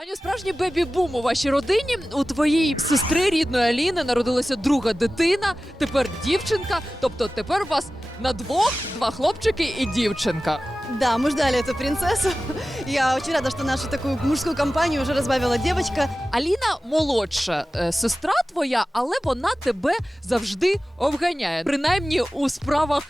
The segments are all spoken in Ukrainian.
Аню, справжній бебі-бум у вашій родині. У твоїй сестри рідної Аліни народилася друга дитина, тепер дівчинка. Тобто тепер у вас на двох два хлопчики і дівчинка. Да, мы ждали эту принцессу. Я очень рада, что нашу такую мужскую компанию уже разбавила девочка. Аліна молодша е, сестра твоя, але вона тебе завжди обганяє. Принаймні у справах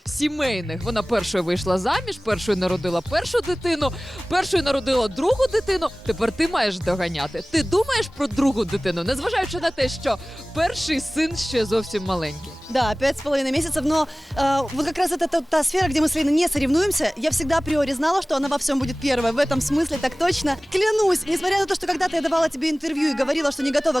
сімейних. Вона першою вийшла заміж, першою народила першу дитину, першою народила другу дитину. Тепер ти маєш доганяти. Ти думаєш про другу дитину, незважаючи на те, що перший син ще зовсім маленький. Да, пять с половиной месяцев, но э, вот как раз это та, та сфера, где мы с Линой не соревнуемся. Я всегда априори знала, что она во всем будет первой. В этом смысле так точно. Клянусь, несмотря на то, что когда-то я давала тебе интервью и говорила, что не готова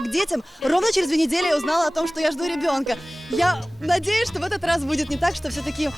к детям, ровно через две недели я узнала о том, что я жду ребенка. Я надеюсь, что в этот раз будет не так, что все-таки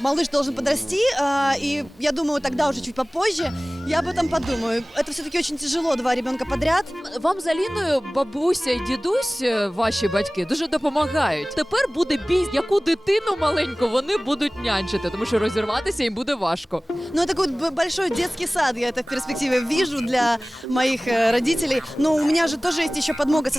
малыш должен подрасти, а, и я думаю, тогда уже чуть попозже я об этом подумаю. Это все-таки очень тяжело, два ребенка подряд. Вам з Аліною бабуся і дідусь, е, ваші батьки, дуже допомагають. Тепер буде бій, яку дитину маленьку вони будуть нянчити, тому що розірватися їм буде важко. Ну, это такой б- большой детский сад, я это в перспективе вижу для моих э, родителей. Но у меня же тоже есть еще подмога со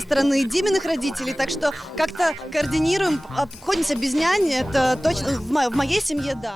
стороны Диминых родителей, так что как-то координируем, обходимся без няни, это точно в мо- в моей семье, да.